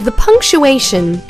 The punctuation.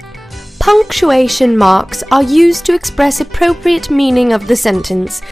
Punctuation marks are used to express appropriate meaning of the sentence.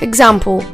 Example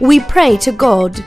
We pray to God.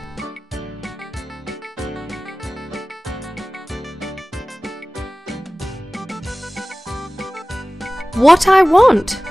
What I want.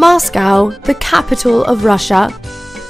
Moscow, the capital of Russia,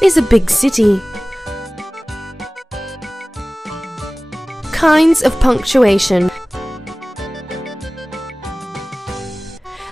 is a big city. Kinds of punctuation.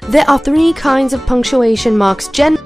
There are three kinds of punctuation marks. Gen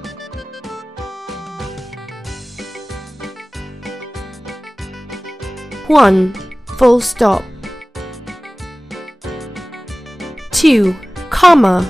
One, full stop. Two, comma.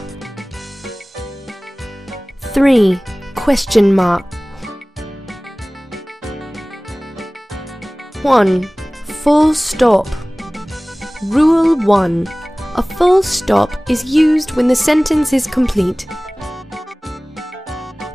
3. Question mark 1. Full stop Rule 1. A full stop is used when the sentence is complete.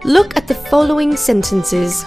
Look at the following sentences.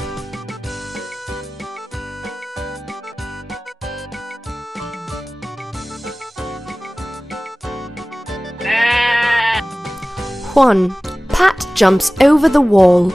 One. Pat jumps over the wall.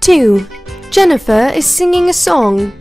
Two. Jennifer is singing a song.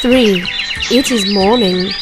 Three. It is morning.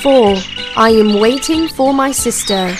Four. I am waiting for my sister.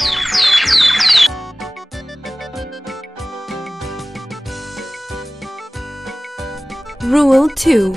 Rule 2.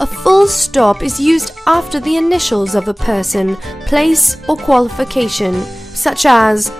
A full stop is used after the initials of a person, place, or qualification, such as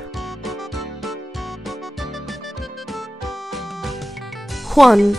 One.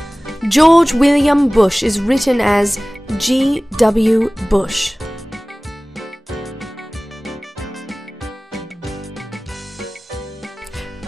George William Bush is written as G. W. Bush.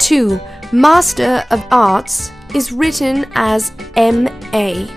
2. Master of Arts is written as MA.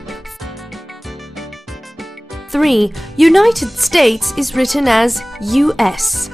3. United States is written as US.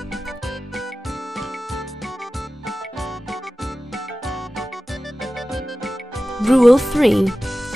Rule 3.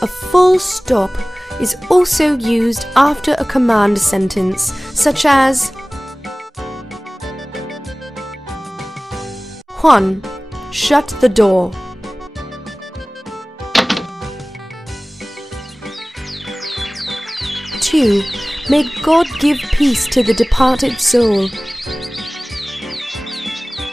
A full stop is also used after a command sentence, such as 1. Shut the door. Two, may God give peace to the departed soul.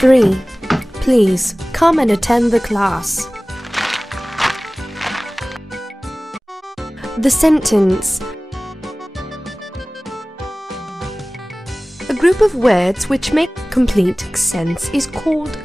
Three, please come and attend the class. The sentence A group of words which make complete sense is called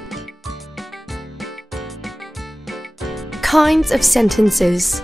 Kinds of sentences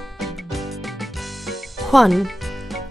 1.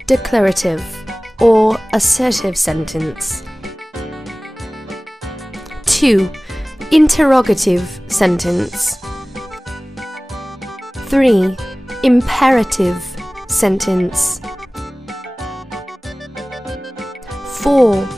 Declarative or assertive sentence 2. Interrogative sentence 3. Imperative sentence. 4.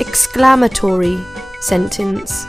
Exclamatory sentence.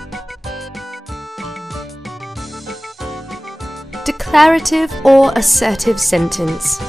Declarative or assertive sentence.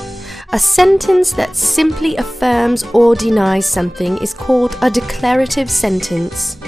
A sentence that simply affirms or denies something is called a declarative sentence.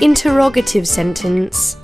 Interrogative sentence.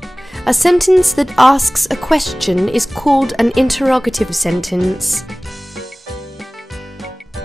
A sentence that asks a question is called an interrogative sentence.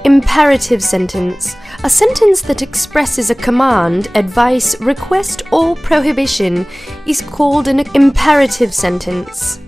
Imperative sentence. A sentence that expresses a command, advice, request, or prohibition is called an imperative sentence.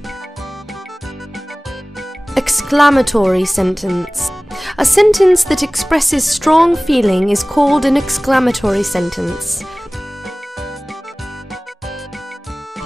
Exclamatory sentence. A sentence that expresses strong feeling is called an exclamatory sentence.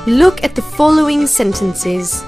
Look at the following sentences.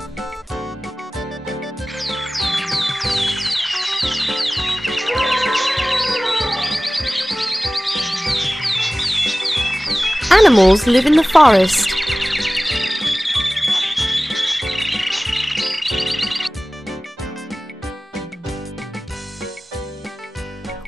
Animals live in the forest.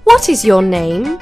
What is your name?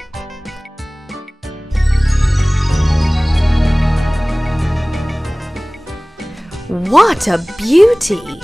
What a beauty!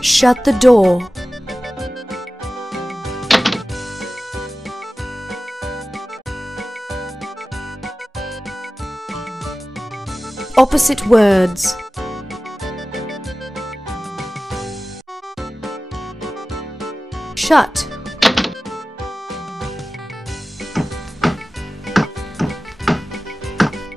Shut the door. Opposite words. Shut.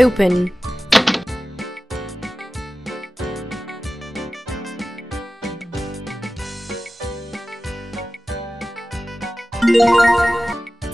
Open.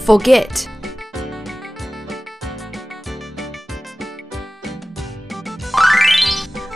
Forget.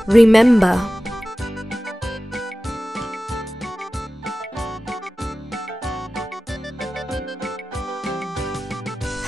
Remember.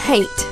Hate.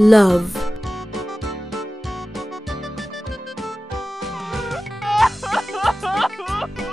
Love.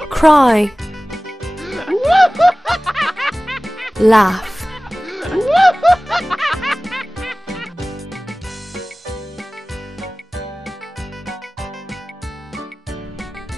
Cry. Laugh.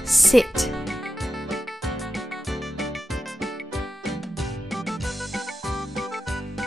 Sit.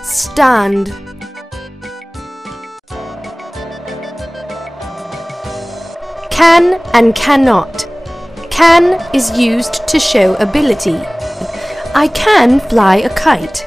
Stand. Can and cannot. Can is used to show ability. I can fly a kite.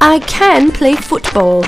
I can play football.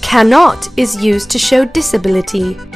Cannot is used to show disability.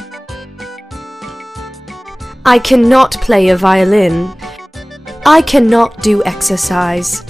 I cannot play a violin. I cannot do exercise.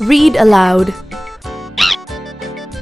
Read aloud.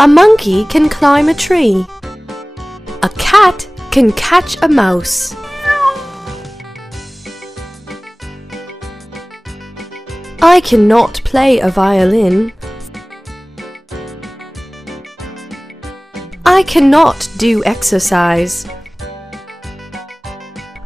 A monkey can climb a tree. A cat can catch a mouse. I cannot play a violin. I cannot do exercise.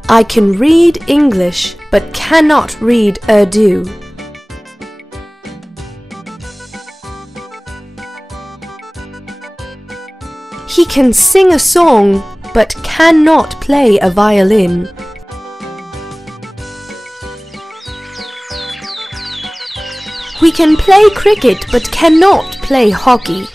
I can read English but cannot read Urdu. He can sing a song but cannot play a violin. We can play cricket but cannot play hockey.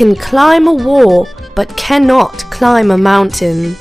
Can climb a wall but cannot climb a mountain.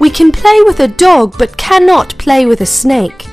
We can play with a dog but cannot play with a snake.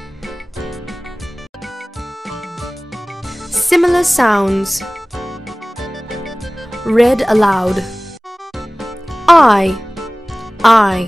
Similar sounds. Read aloud. I, I.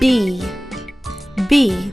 B, B.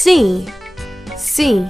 C, C.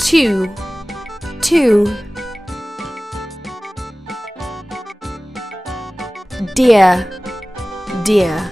Two, two. Dear, dear.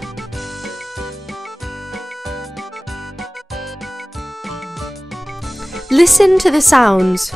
Listen to the sounds.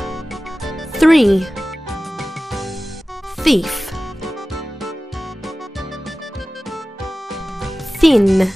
Three. Thief. Thin.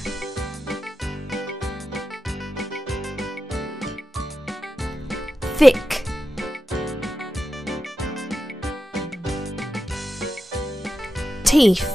Thick. Teeth.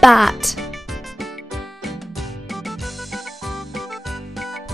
bat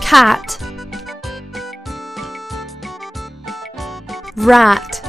cat rat.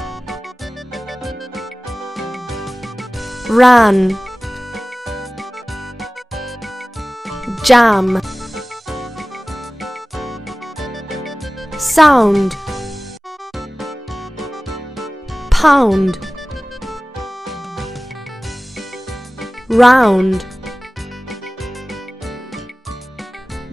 Run. Jam. Sound. Pound. Round.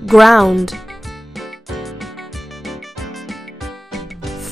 Ground.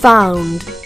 Found